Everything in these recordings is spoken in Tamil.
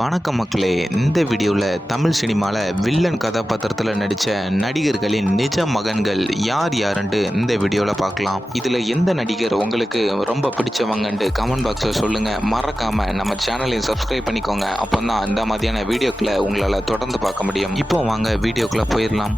வணக்கம் மக்களே. இந்த வீடியோவில் தமிழ் சினிமாவில் வில்லன் கதாபாத்திரத்தில் நடித்த நடிகர்களின் நிஜ மகன்கள் யார் யாருன்ட்டு இந்த வீடியோவில் பார்க்கலாம் இதில் எந்த நடிகர் உங்களுக்கு ரொம்ப பிடிச்சவங்கன்ட்டு கமெண்ட் பாக்ஸில் சொல்லுங்கள் மறக்காமல் நம்ம சேனலையும் சப்ஸ்கிரைப் பண்ணிக்கோங்க. அப்போ தான் இந்த மாதிரியான வீடியோக்களை உங்களால் தொடர்ந்து பார்க்க முடியும். இப்போ வாங்க வீடியோக்குள்ளே போயிடலாம்.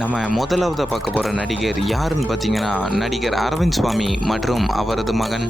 நம்ம முதலாவது பார்க்க போகிற நடிகர் யாருன்னு பார்த்தீங்கன்னா நடிகர் அரவிந்த் சுவாமி மற்றும் அவரது மகன்.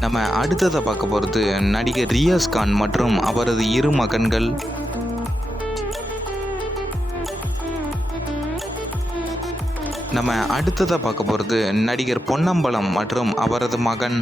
நம்ம அடுத்ததை பார்க்க போகிறது நடிகர் ரியாஸ் கான் மற்றும் அவரது இரு மகன்கள். நம்ம அடுத்ததை பார்க்க போகிறது நடிகர் பொன்னம்பலம் மற்றும் அவரது மகன்.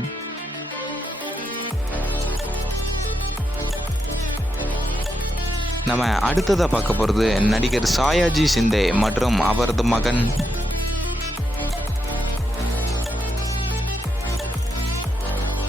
நம்ம அடுத்ததாக பார்க்க போகிறது நடிகர் சாயாஜி சிந்தே மற்றும் அவரது மகன்.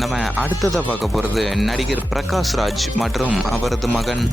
நம்ம அடுத்ததாக பார்க்க போகிறது நடிகர் பிரகாஷ் ராஜ் மற்றும் அவரது மகன்.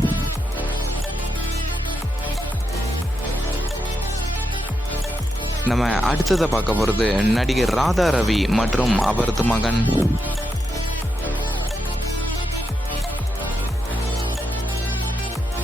நம்ம அடுத்ததாக பார்க்க போகிறது நடிகர் ராதா ரவி மற்றும் அவரது மகன்.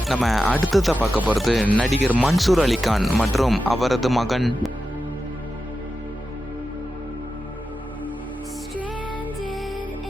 நம்ம அடுத்ததாக பார்க்க போகிறது நடிகர் மன்சூர் அலிகான் மற்றும் அவரது மகன்.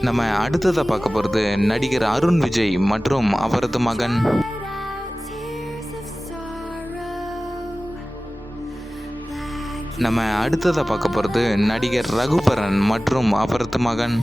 நம்ம அடுத்ததாக பார்க்க போகிறது நடிகர் அருண் விஜய் மற்றும் அவரது மகன். நம்ம அடுத்ததாக பார்க்க போகிறது நடிகர் ரகுபரன் மற்றும் அவரது மகன்.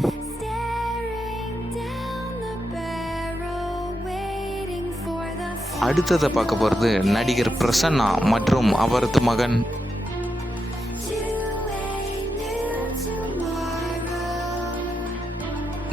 அடுத்ததை பார்க்க போகிறது நடிகர் பிரசன்னா மற்றும் அவரது மகன்.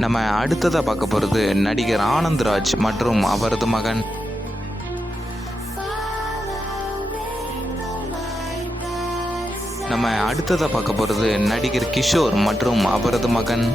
நம்ம அடுத்ததாக பார்க்க போகிறது நடிகர் ஆனந்த்ராஜ் மற்றும் அவரது மகன். நம்ம அடுத்ததாக பார்க்க போகிறது நடிகர் கிஷோர் மற்றும் அவரது மகன்.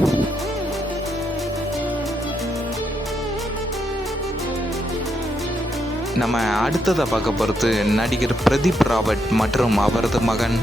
நம்ம அடுத்ததை பார்க்க போகிறது நடிகர் பிரதீப் ராவட் மற்றும் அவரது மகன்.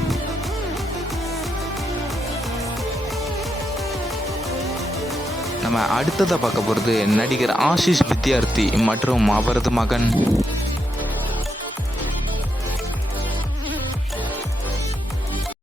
நம்ம அடுத்ததாக பார்க்க போகிறது நடிகர் ஆஷிஷ் வித்யார்த்தி மற்றும் அவரது மகன்.